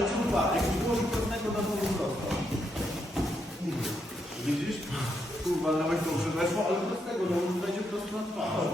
ale ci dwa. Jak było prostego na dół prosto. Widzisz? Kurwa, nawet dobrze weszło, ale prostego, no już będzie prosto na twarz.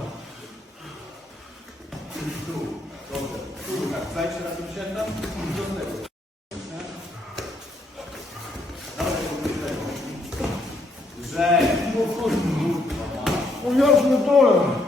Tu, dobrze. Tak, zajdź razem się tam, prostego. Nie? Dawaj, prostego. Że, O jasny dole.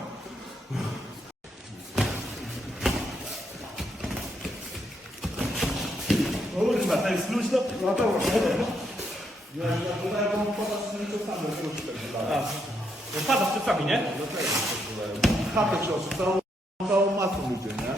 kurwa, to jest klucz do... No dobra. Ja podałem, tak, bo on pada z niego sam, jak pada z cycami, nie? No, no tak, Chatę przeszło, całą, całą masę ludzie, nie?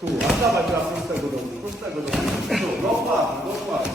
Tu, a dawaj teraz prostego do mnie, prostego do mnie. Tu, dokładnie, dokładnie.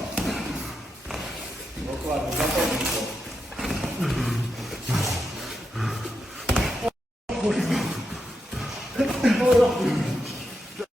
Dokładnie, zapomnij to. O kurwa.